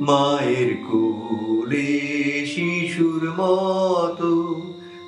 মায়ের কোলে শিশুর মতো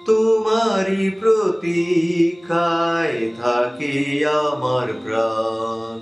তোমারই প্রতীক্ষায় থাকে আমার প্রাণ।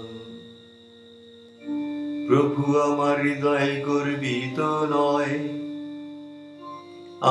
প্রভু আমার হৃদয় গর্বিত নয়,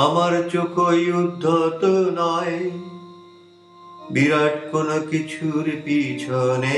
আমার চোখই উদ্ধত নয়, বিরাট কোন কিছুর পিছনে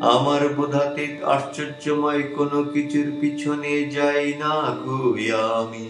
আমার বোধাতীত আশ্চর্যময় কোন কিছুর পিছনে যাই না আমি।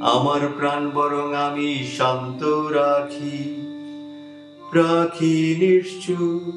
আমার প্রাণ বরং আমি শান্ত রাখি রাখি নিশ্চুপ।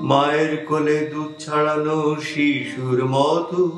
মায়ের কোলে দুধ ছাড়ানো শিশুর মতো,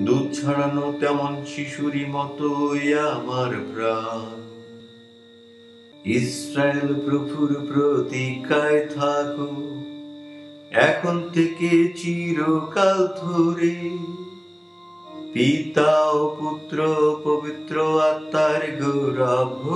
দুধ ছাড়ানো তেমন শিশুরই মতো আমার প্রাণ। ইসরায়েল প্রভুর প্রতীক্ষায় থাকো। এখন থেকে চিরকাল ধরে পিতা ও পুত্র, পবিত্র আত্মার গৌরব।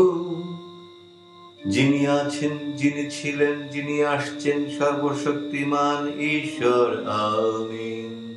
যিনি আছেন, যিনি ছিলেন, যিনি আসছেন, সর্বশক্তিমান ঈশ্বর, আমিন।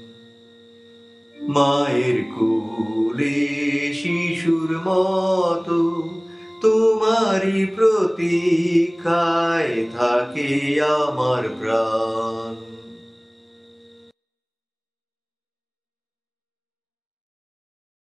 মায়ের কোলে শিশুর মতো তোমারই প্রতীক্ষায় থাকে আমার প্রাণ।